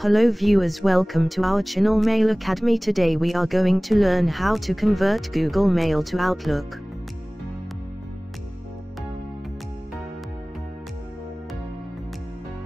Hello viewers welcome to our channel Mail Academy today we are going to learn how to convert Google Mail to Outlook.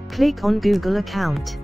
Click on Google account.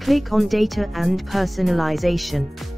Click on Data and Personalization.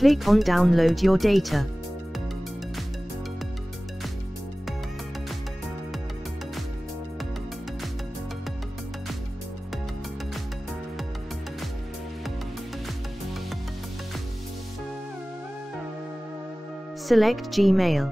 Click on Download your data. Select Gmail.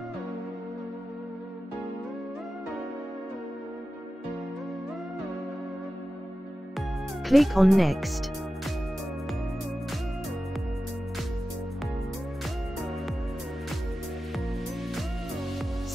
Click on Next.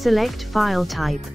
Select File Type.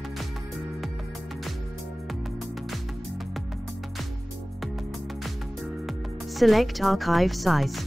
Select Archive Size.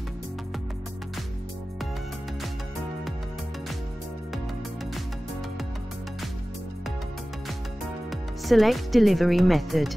Select Delivery Method.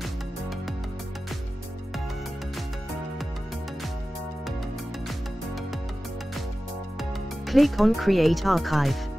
Click on Create Archive.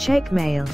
Check Mail.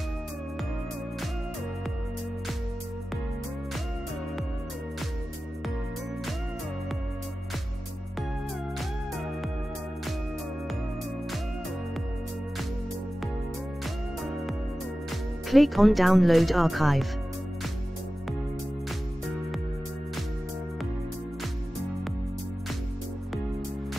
Click on Download Archive.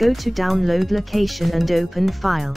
Go to download location and open file.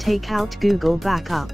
Take out Google Backup.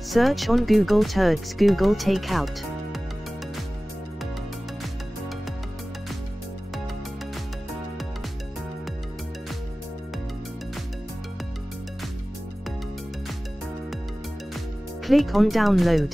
Search on Google Turgs Google Takeout. Click on Download.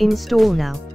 Install now.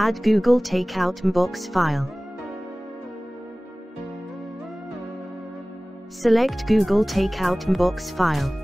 Add Google Takeout MBOX file. Select Google Takeout MBOX file.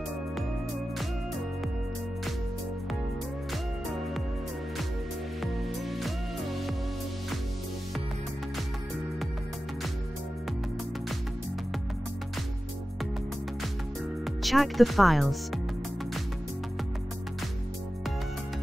Check the files.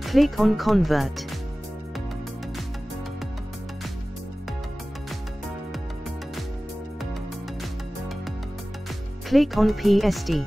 Click on Convert. Click on PST.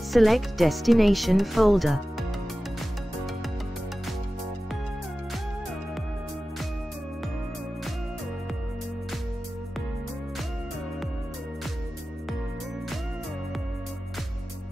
Select Destination folder.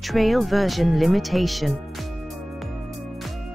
Trail version limitation.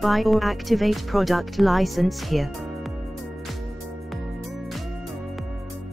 Buy or activate product license here.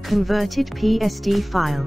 Converted PST file.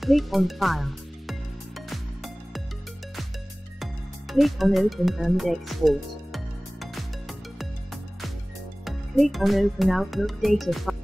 Click on File. Click on Open and Export. Click on Open Outlook Data File.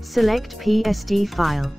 Select PST file.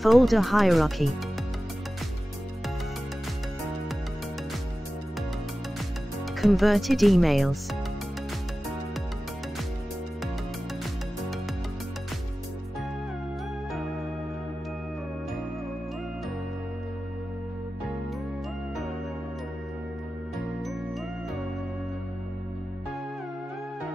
Folder hierarchy. Converted emails.